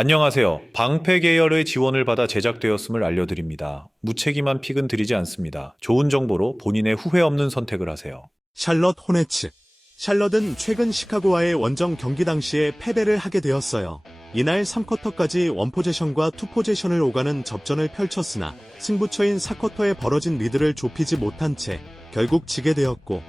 안녕하세요. 방패 계열의 지원을 받아 제작되었음을 알려드립니다. 무책임한 픽은 드리지 않습니다. 좋은 정보로 본인의 후회 없는 선택을 하세요. 샬럿 호네츠. 샬럿은 최근 시카고와의 원정 경기 당시에 패배를 하게 되었어요. 이날 3쿼터까지 원포제션과 투포제션을 오가는 접전을 펼쳤으나 승부처인 4쿼터에 벌어진 리드를 좁히지 못한 채 결국 지게 되었고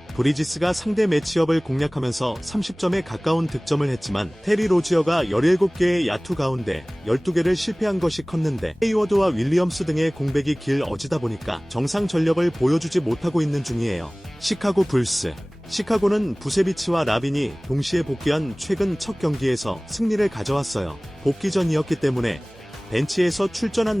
브리지스가 상대 매치업을 공략하면서 30점에 가까운 득점을 했지만 테리 로지어가 17개의 야투 가운데 12개를 실패한 것이 컸는데 헤이워드와 윌리엄스 등의 공백이 길 어지다 보니까 정상 전력을 보여주지 못하고 있는 중이에요. 시카고 불스 시카고는 부세비치와 라빈이 동시에 복귀한 최근 첫 경기에서 승리를 가져왔어요. 복귀전이었기 때문에 벤치에서 출전한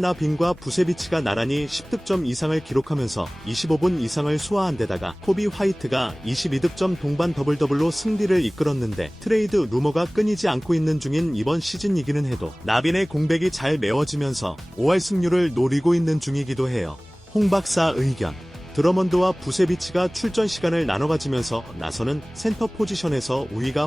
라빈과 부세비치가 나란히 10득점 이상을 기록하면서 25분 이상을 소화한 데다가 코비 화이트가 22득점 동반 더블 더블로 승리를 이끌었는데 트레이드 루머가 끊이지 않고 있는 중인 이번 시즌이기는 해도 라빈의 공백이 잘 메워지면서 5할 승률을 노리고 있는 중이기도 해요. 홍 박사 의견 드러먼드와 부세비치가 출전 시간을 나눠 가지면서 나서는 센터 포지션에서 우위가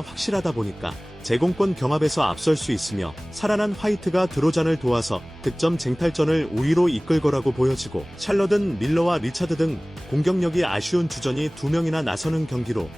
확실하다 보니까 제공권 경합에서 앞설 수 있으며 살아난 화이트가 드로잔을 도와서 득점 쟁탈전을 우위로 이끌 거라고 보여지고 샬럿은 밀러와 리차드 등 공격력이 아쉬운 주전이 두 명이나 나서는 경기로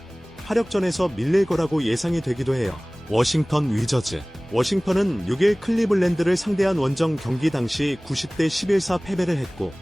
화력전에서 밀릴 거라고 예상이 되기도 해요. 워싱턴 위저즈 워싱턴은 6일 클리블랜드를 상대한 원정 경기 당시 90대 11사 패배를 했고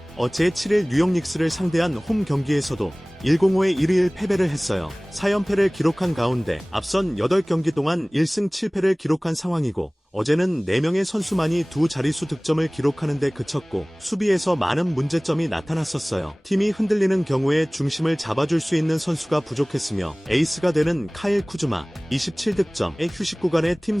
어제 7일 뉴욕 닉스를 상대한 홈 경기에서도 105에 1일 패배를 했어요. 4연패를 기록한 가운데 앞선 8경기 동안 1승 7패를 기록한 상황이고 어제는 4명의 선수만이 두 자릿수 득점을 기록하는 데 그쳤고 수비에서 많은 문제점이 나타났었어요. 팀이 흔들리는 경우에 중심을 잡아줄 수 있는 선수가 부족했으며 에이스가 되는 카일 쿠즈마 27득점의 휴식 구간에 팀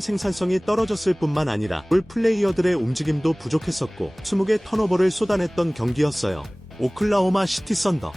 생산성이 떨어졌을 뿐만 아니라 볼 플레이어들의 움직임도 부족했었고 20개 턴오버를 쏟아냈던 경기였어요. 오클라호마 시티 썬더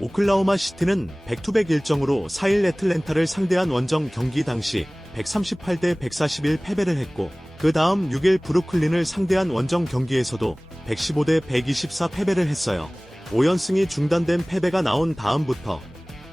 오클라호마 시티는 백투백 일정으로 4일 애틀랜타를 상대한 원정 경기 당시 138대 141 패배를 했고 그 다음 6일 브루클린을 상대한 원정 경기에서도 115대 124 패배를 했어요. 5연승이 중단된 패배가 나온 다음부터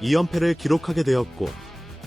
2연패를 기록하게 되었고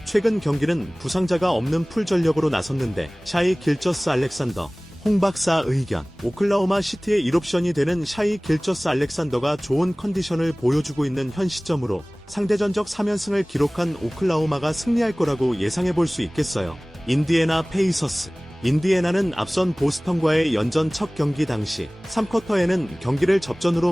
최근 경기는 부상자가 없는 풀 전력으로 나섰는데 샤이 길저스 알렉산더 홍 박사 의견 오클라호마 시티의 1옵션이 되는 샤이 길저스 알렉산더가 좋은 컨디션을 보여주고 있는 현 시점으로 상대전적 3연승을 기록한 오클라호마가 승리할 거라고 예상해 볼 수 있겠어요. 인디애나 페이서스 인디애나는 앞선 보스턴과의 연전 첫 경기 당시 3쿼터에는 경기를 접전으로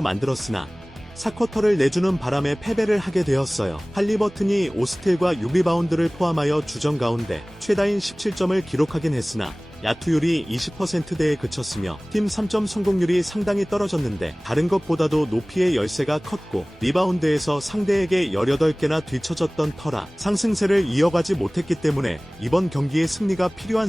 만들었으나 4쿼터를 내주는 바람에 패배를 하게 되었어요. 할리버튼이 오스텔과 6리바운드를 포함하여 주전 가운데 최다인 17점을 기록하긴 했으나 야투율이 20%대에 그쳤으며 팀 3점 성공률이 상당히 떨어졌는데 다른 것보다도 높이의 열세가 컸고 리바운드에서 상대에게 18개나 뒤처졌던 터라 상승세를 이어가지 못했기 때문에 이번 경기의 승리가 필요한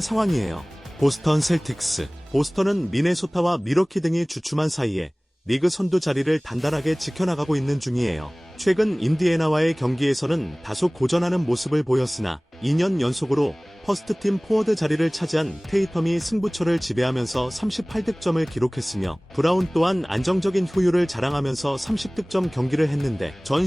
상황이에요. 보스턴 셀틱스 보스턴은 미네소타와 미러키 등이 주춤한 사이에 리그 선두 자리를 단단하게 지켜나가고 있는 중이에요. 최근 인디애나와의 경기에서는 다소 고전하는 모습을 보였으나 2년 연속으로 퍼스트팀 포워드 자리를 차지한 테이텀이 승부처를 지배하면서 38득점을 기록했으며 브라운 또한 안정적인 효율을 자랑하면서 30득점 경기를 했는데 전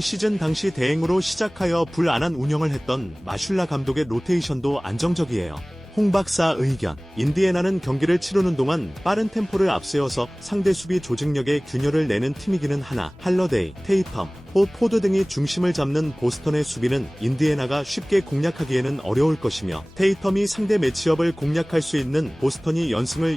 시즌 당시 대행으로 시작하여 불안한 운영을 했던 마슐라 감독의 로테이션도 안정적이에요. 홍 박사 의견. 인디애나는 경기를 치르는 동안 빠른 템포를 앞세워서 상대 수비 조직력에 균열을 내는 팀이기는 하나 할러데이, 테이텀, 호 포드 등이 중심을 잡는 보스턴의 수비는 인디애나가 쉽게 공략하기에는 어려울 것이며 테이텀이 상대 매치업을 공략할 수 있는 보스턴이 연승을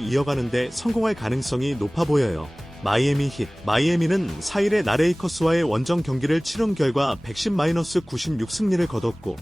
이어가는데 성공할 가능성이 높아 보여요. 마이애미 힛. 마이애미는 4일에 나레이커스와의 원정 경기를 치른 결과 110-96 승리를 거뒀고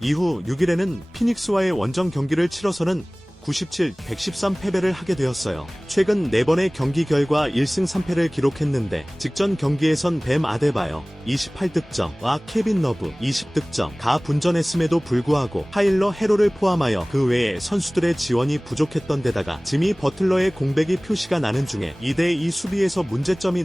이후 6일에는 피닉스와의 원정 경기를 치러서는 97, 113 패배를 하게 되었어요. 최근 4번의 경기 결과 1승 3패를 기록했는데 직전 경기에선 뱀 아데바요 28득점과 케빈 러브 20득점 가 분전했음에도 불구하고 하일러 헤로를 포함하여 그 외에 선수들의 지원이 부족했던 데다가 지미 버틀러의 공백이 표시가 나는 중에 2대2 수비에서 문제점이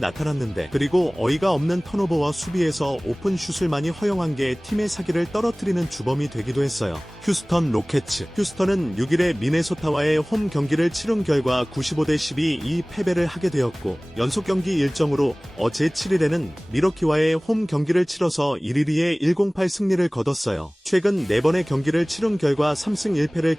나타났는데 그리고 어이가 없는 턴오버와 수비에서 오픈 슛을 많이 허용한 게 팀의 사기를 떨어뜨리는 주범이 되기도 했어요. 휴스턴 로켓츠 휴스턴은 6일에 미네 미네소타와의 홈 경기를 치른 결과 95대 12 이 패배를 하게 되었고 연속 경기 일정으로 어제 7일에는 미러키와의 홈 경기를 치러서 1위에 108 승리를 거뒀어요. 최근 4번의 경기를 치른 결과 3승 1패를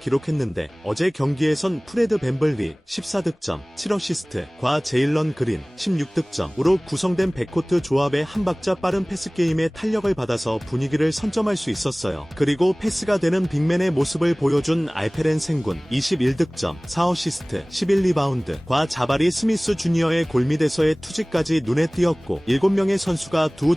기록했는데 어제 경기에선 프레드 벤벌리 14득점, 7어시스트, 과 제일런 그린 16득점으로 구성된 백코트 조합의 한 박자 빠른 패스 게임에 탄력을 받아서 분위기를 선점할 수 있었어요. 그리고 패스가 되는 빅맨의 모습을 보여준 알페렌 생군 21득점, 4어시스트, 11리바운드, 과 자바리 스미스 주니어의 골밑에서의 투지까지 눈에 띄었고 7명의 선수가 두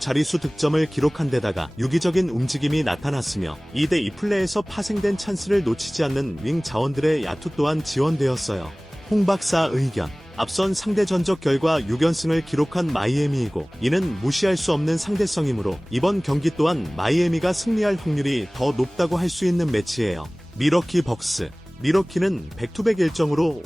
자릿수 득점을 기록한 데다가 유기적인 움직임이 나타났 으며 2대2 플레이에서 파생된 찬스를 놓치지 않는 윙 자원들의 야투 또한 지원되었어요. 홍 박사 의견. 앞선 상대 전적 결과 6연승을 기록한 마이애미이고 이는 무시할 수 없는 상대성이므로 이번 경기 또한 마이애미가 승리할 확률이 더 높다고 할 수 있는 매치예요. 미러키 벅스 미러키는 백투백 일정으로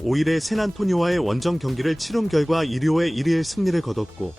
5일에 샌안토니오와의 원정 경기를 치른 결과 1위호의 1일 승리를 거뒀고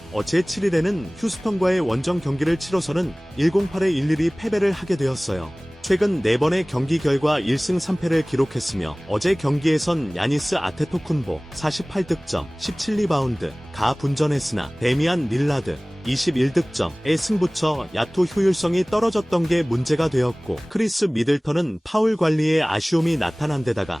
어제 7일에는 휴스턴과의 원정 경기를 치러서는 108에 11이 패배를 하게 되었어요. 최근 4번의 경기 결과 1승 3패를 기록했으며 어제 경기에선 야니스 아테토쿤보 48득점, 17리바운드, 가 분전했으나 데미안 릴라드 21득점에 승부처 야투 효율성이 떨어졌던 게 문제가 되었고 크리스 미들턴은 파울 관리에 아쉬움이 나타난 데다가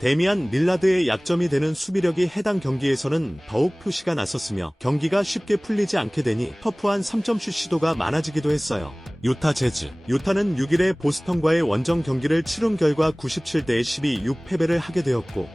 데미안 릴라드의 약점이 되는 수비력이 해당 경기에서는 더욱 표시가 났었으며 경기가 쉽게 풀리지 않게 되니 터프한 3점슛 시도가 많아지기도 했어요. 유타 제즈. 유타는 6일에 보스턴과의 원정 경기를 치른 결과 97대 12 6패배를 하게 되었고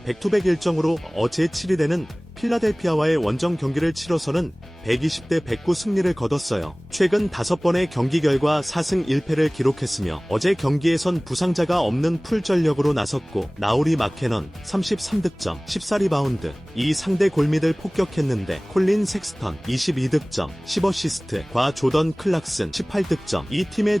백투백 일정으로 어제 7일에는 필라델피아와의 원정 경기를 치러서는 120대 109 승리를 거뒀어요. 최근 5번의 경기 결과 4승 1패를 기록했으며 어제 경기에선 부상자가 없는 풀 전력으로 나섰고 나우리 마케넌 33득점, 14리바운드 이 상대 골밑을 폭격했는데 콜린 섹스턴 22득점, 10어시스트 과 조던 클락슨 18득점 이 팀의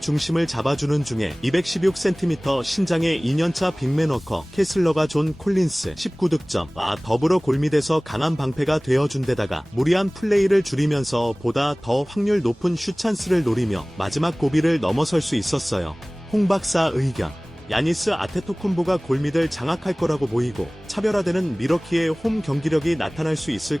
중심을 잡아주는 중에 216cm 신장의 2년차 빅맨 워커 캐슬러가 존 콜린스 19득점 와 더불어 골밑에서 강한 방패가 되어준 데다가 무리한 플레이를 줄이면서 보다 더 확률 높은 슛 찬스를 노리며 마지막 고비를 넘어설 수 있었어요. 홍 박사 의견. 야니스 아테토쿤보가 골밑을 장악할 거라고 보이고 차별화되는 미러키의 홈 경기력이 나타날 수 있을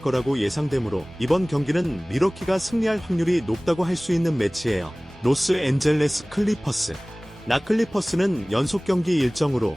거라고 예상되므로 이번 경기는 미러키가 승리할 확률이 높다고 할 수 있는 매치예요. 로스앤젤레스 클리퍼스. 나 클리퍼스는 연속 경기 일정으로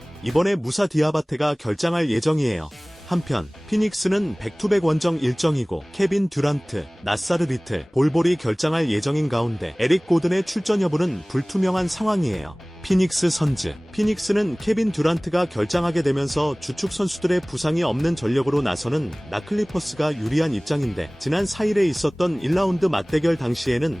이번에 무사 디아바테가 결장할 예정이에요. 한편 피닉스는 백투백 원정 일정이고 케빈 듀란트, 나사르 리틀, 볼볼이 결장할 예정인 가운데 에릭 고든의 출전 여부는 불투명한 상황이에요. 피닉스 선즈 피닉스는 케빈 듀란트가 결장하게 되면서 주축 선수들의 부상이 없는 전력으로 나서는 나클리퍼스가 유리한 입장인데 지난 4일에 있었던 1라운드 맞대결 당시에는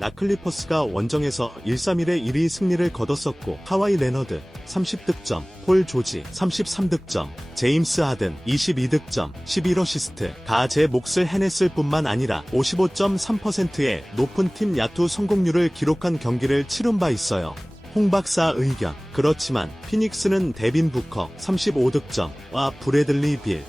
나클리퍼스가 원정에서 1-3-1의 1위 승리를 거뒀었고 하와이 레너드 30득점, 폴 조지 33득점, 제임스 하든 22득점, 11어시스트, 가제 몫을 해냈을 뿐만 아니라 55.3%의 높은 팀 야투 성공률을 기록한 경기를 치른 바 있어요. 홍 박사 의견. 그렇지만 피닉스는 데빈 부커 35득점과 브래들리 빌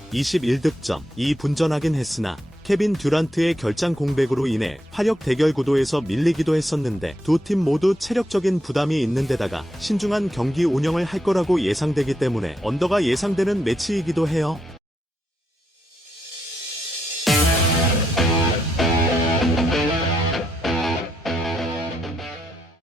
21득점 이 분전하긴 했으나 케빈 듀란트의 결장 공백으로 인해 화력 대결 구도에서 밀리기도 했었는데 두 팀 모두 체력적인 부담이 있는 데다가 신중한 경기 운영을 할 거라고 예상되기 때문에 언더가 예상되는 매치이기도 해요.